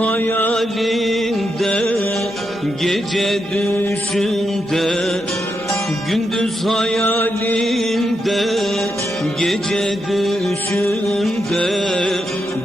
hayalinde Gece düşünde Gündüz hayalinde Gece düşünde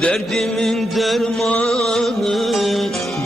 Derdimin dermanı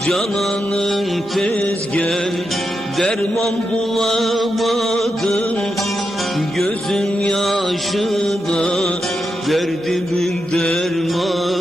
Cananın tezgah Derman bulamadım Gözüm yaşına Derdimin dermanı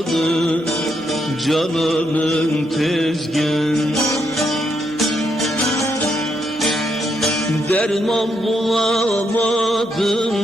Cananın tezgah Derman bulamadım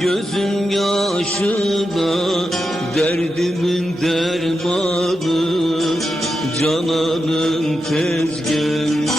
Gözüm yaşına Derdimin dermanı Cananın tezgah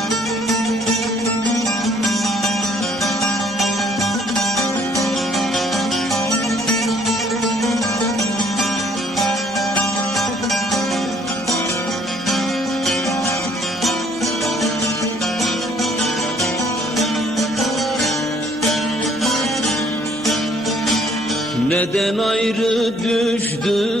Neden ayrı düştü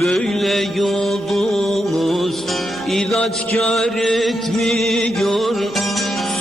böyle yolumuz? İlaç kar etmiyor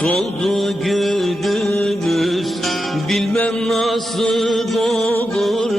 soldu günümüz. Bilmem nasıl olur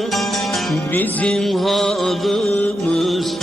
bizim halımız.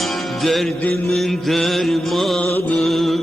Derdimin dermanı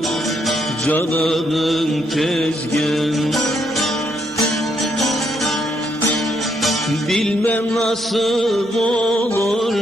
cananın tezgahı Bilmem nasıl olur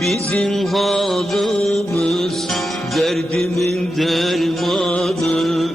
bizim halımız Derdimin dermanı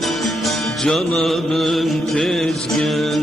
cananın tezgahı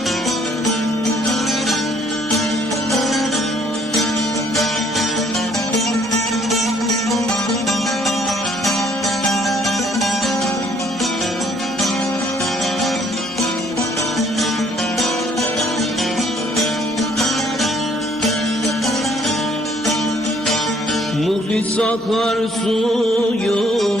Muhlis akar suyum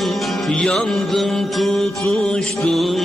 Yandım tutuştum.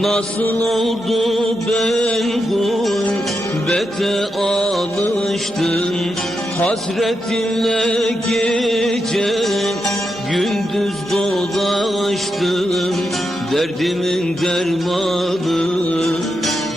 Nasıl oldu ben gurbete alıştım. Hasretinle gece gündüz dolaştım. Derdimin dermanı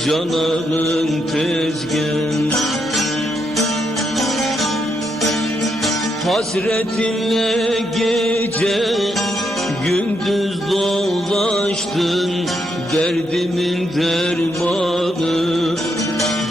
cananın tezgahı Hasretinle gece gündüz dolaştın Derdimin dermanı.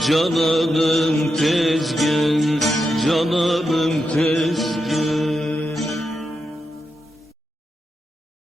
Cananın tezgah Cananın tezgah